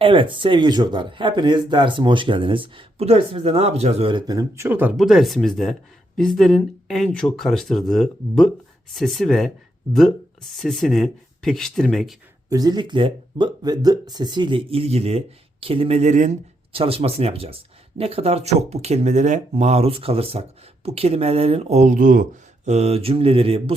Evet sevgili çocuklar hepiniz dersime hoş geldiniz. Bu dersimizde ne yapacağız öğretmenim? Çocuklar bu dersimizde bizlerin en çok karıştırdığı b sesi ve d sesini pekiştirmek, özellikle b ve d sesiyle ilgili kelimelerin çalışmasını yapacağız. Ne kadar çok bu kelimelere maruz kalırsak, bu kelimelerin olduğu e, cümleleri, bu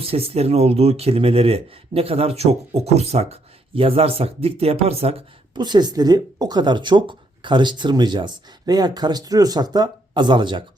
seslerin olduğu kelimeleri ne kadar çok okursak, yazarsak, dikte yaparsak bu sesleri o kadar çok karıştırmayacağız. Veya karıştırıyorsak da azalacak.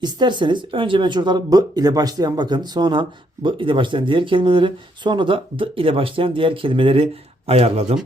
İsterseniz önce ben çocuklar b ile başlayan bakın sonra b ile başlayan diğer kelimeleri sonra da d ile başlayan diğer kelimeleri ayarladım.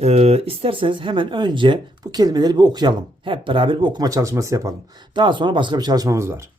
Ee, isterseniz hemen önce bu kelimeleri bir okuyalım. Hep beraber bir okuma çalışması yapalım. Daha sonra başka bir çalışmamız var.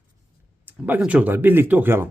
Bakın çocuklar birlikte okuyalım.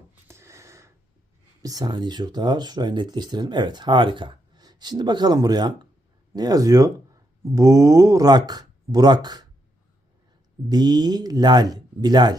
Bir saniye çocuklar. Şurayı netleştirelim. Evet harika. Şimdi bakalım buraya. Ne yazıyor? Burak. Burak. Bilal. Bilal.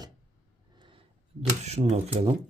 Dur şunu okuyalım.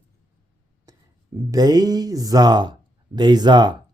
Beyza. Beyza.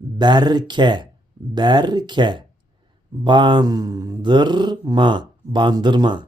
Berke. Berke. Bandırma. Bandırma.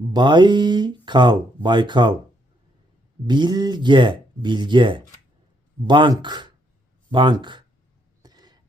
Baykal. Baykal. Bilge. Bilge. Bank. Bank.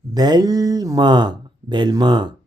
Belma. Belma.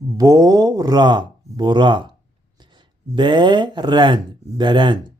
Bora. Bora. Beren. Beren.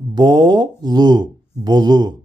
Bolu. Bolu.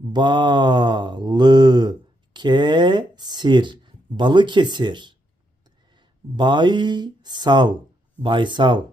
Balı kesir. Balı kesir. Baysal. Baysal.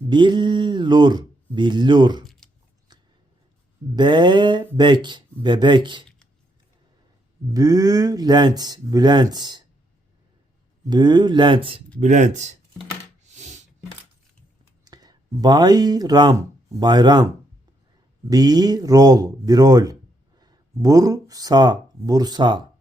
Billur. Billur. Bebek. Bebek. Bülent. Bülent. Bülent. Bülent. Bayram. Bayram. Birol. Birol. Bursa. Bursa.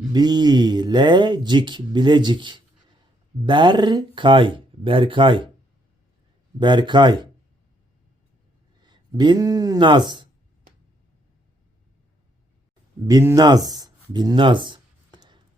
Bilecik. Bilecik. Berkay. Berkay. Berkay. Binnaz. Binnaz. Binnaz.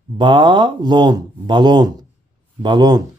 Balon. Balon. Balon.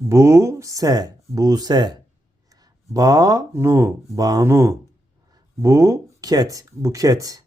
Buse. Buse. Banu. Banu. Buket. Buket.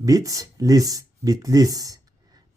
Bitlis. Bitlis.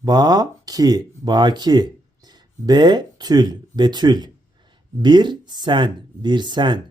Baki. Baki. Betül. Betül. Bir sen. Bir sen.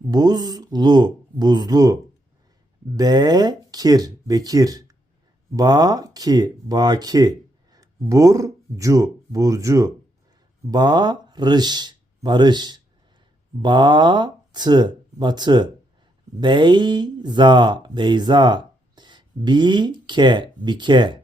Buzlu. Buzlu. Bekir. Bekir. Baki. Baki. Burcu. Burcu. Barış. Barış. Batı. Batı. Beyza. Beyza. Bike. Bike.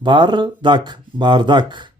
Bardak. Bardak.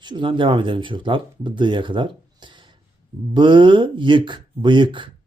Şuradan devam edelim çocuklar. Bıdıya kadar. Bıyık. Bıyık.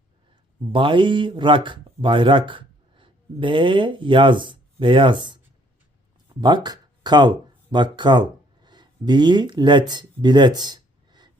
Bayrak. Bayrak. Beyaz. Beyaz. Bakkal. Bakkal. Bilet. Bilet.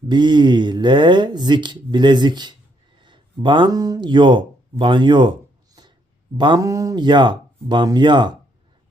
Bilezik. Bilezik. Banyo. Banyo. Bamya. Bamya.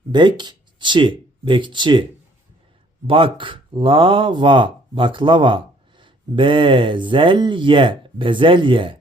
Bekçi. Bekçi. Baklava. Baklava. Bezelye. Bezelye.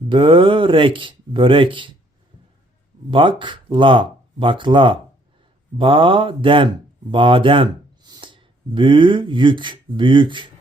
Börek. Börek. Bakla. Bakla. Badem. Badem. Büyük. Büyük.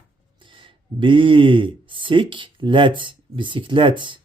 Bisiklet. Bisiklet.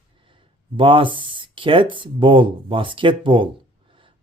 Basketbol. Basketbol.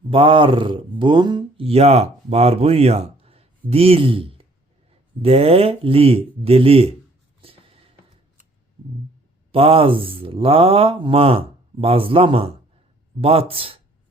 Barbunya. Barbunya. Dil. Deli. Deli. Bazlama. Bazlama.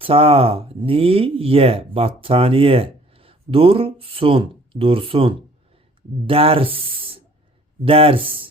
Battaniye. Battaniye. Dursun. Dursun. Ders. Ders.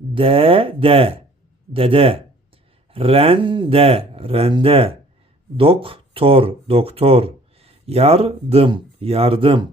Dede. Dede. Rende. Rende. Doktor. Doktor. Yardım. Yardım.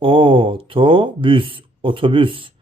Otobüs. Otobüs.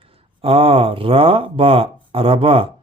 Araba. Araba.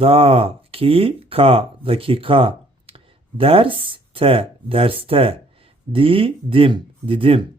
Dakika. Dakika. Derste. Derste. Didim. Didim.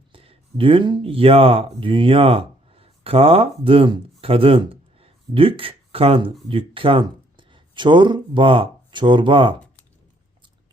Dünya, dünya. Kadın, kadın. Dükkan, dükkan. Çorba, çorba.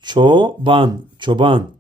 Çoban, çoban.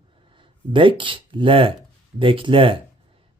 Bekle, bekle.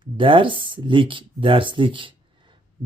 Derslik, derslik.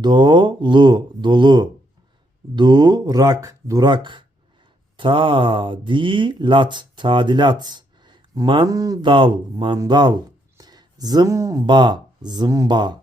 Dolu, dolu. Durak, durak. Tadilat, tadilat. Mandal, mandal. Zımba, zımba.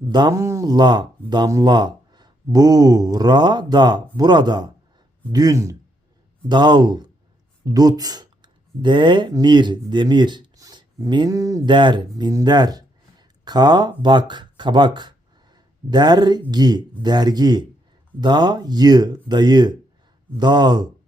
Damla, damla. Burada, burada. Dün, dal, dut. Demir, demir. Minder, minder. Kabak, kabak. Dergi, dergi. Dayı, dayı. Dağ.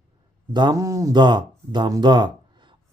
Damda, damda.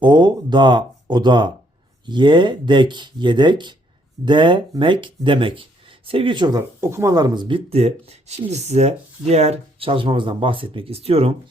Oda, oda. Yedek, yedek. Demek, demek. Sevgili çocuklar okumalarımız bitti. Şimdi size diğer çalışmamızdan bahsetmek istiyorum.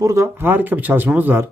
Burada harika bir çalışmamız var.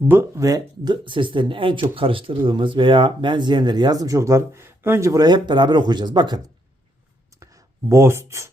B ve D seslerini en çok karıştırdığımız veya benzeyenleri yazdım çocuklar. Önce burayı hep beraber okuyacağız. Bakın. Bost,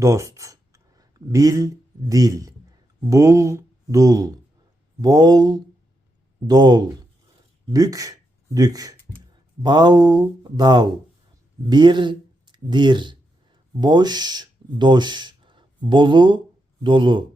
dost. Bil, dil. Bul, dul. Bol, dol. Bük, dük. Bal, dal. Bir, dir. Boş, doş. Bolu, dolu.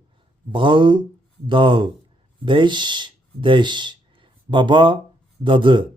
Bağ, dağ. Beş, deş. Baba, dadı.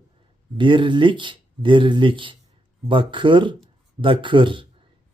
Birlik, dirlik. Bakır, dakır.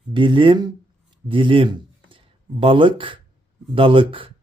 Bilim, dilim. Balık, dalık.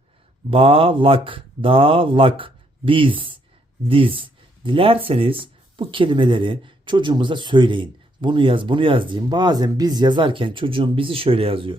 Bağlak, dağlak. Biz, diz. Dilerseniz bu kelimeleri çocuğumuza söyleyin. Bunu yaz, bunu yaz diyeyim. Bazen biz yazarken çocuğum bizi şöyle yazıyor.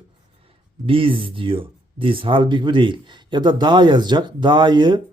Biz diyor. Diz. Halbuki bu değil. Ya da dağ yazacak. Dağ'yı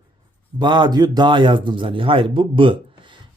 ba diyor. Dağ yazdım zannediyor. Hayır bu b.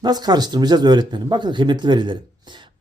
Nasıl karıştırmayacağız öğretmenim? Bakın kıymetli verilerim.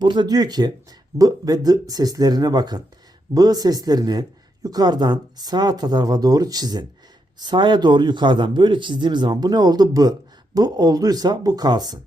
Burada diyor ki b ve d seslerine bakın. B seslerini yukarıdan sağ tarafa doğru çizin. Sağa doğru yukarıdan böyle çizdiğimiz zaman bu ne oldu? B. Bu olduysa bu kalsın.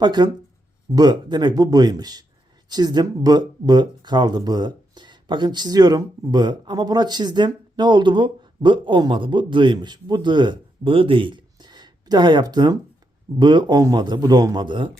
Bakın B. Demek bu B'ymiş. Çizdim B. B. Kaldı B. Bakın çiziyorum B. Ama buna çizdim. Ne oldu bu? B olmadı. Bu D'ymış. Bu D. B değil. Bir daha yaptım. B olmadı. Bu da olmadı.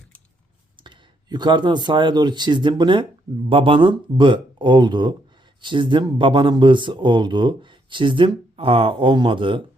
Yukarıdan sağa doğru çizdim. Bu ne? Babanın B oldu. Çizdim. Babanın B'si oldu. Çizdim. A olmadı.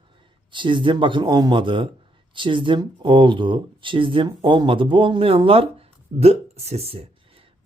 Çizdim. Bakın olmadı. Çizdim. Oldu. Çizdim. Olmadı. Bu olmayanlar D sesi.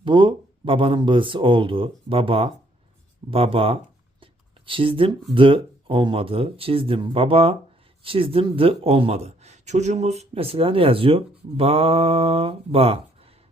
Bu babanın B'si oldu. Baba. Baba. Çizdim. D olmadı. Çizdim. Baba. Çizdim. D olmadı. Çocuğumuz mesela ne yazıyor? Ba ba.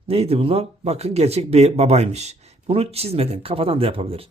Neydi bunlar? Bakın gerçek bir babaymış. Bunu çizmeden kafadan da yapabilir.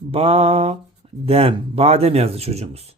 Badem. Badem yazdı çocuğumuz.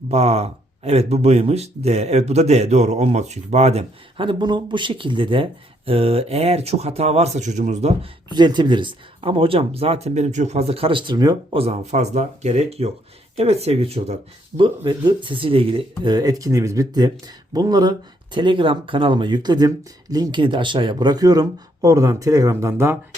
Ba. Evet bu buymuş. D. Evet bu da D. Doğru olmaz çünkü. Badem. Hani bunu bu şekilde de e, eğer çok hata varsa çocuğumuzda düzeltebiliriz. Ama hocam zaten benim çocuk fazla karıştırmıyor. O zaman fazla gerek yok. Evet sevgili çocuklar. Bu ve D sesiyle ilgili e, etkinliğimiz bitti. Bunları Telegram kanalıma yükledim. Linkini de aşağıya bırakıyorum. Oradan Telegram'dan da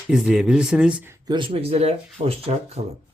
izleyebilirsiniz. Görüşmek üzere. Hoşça kalın.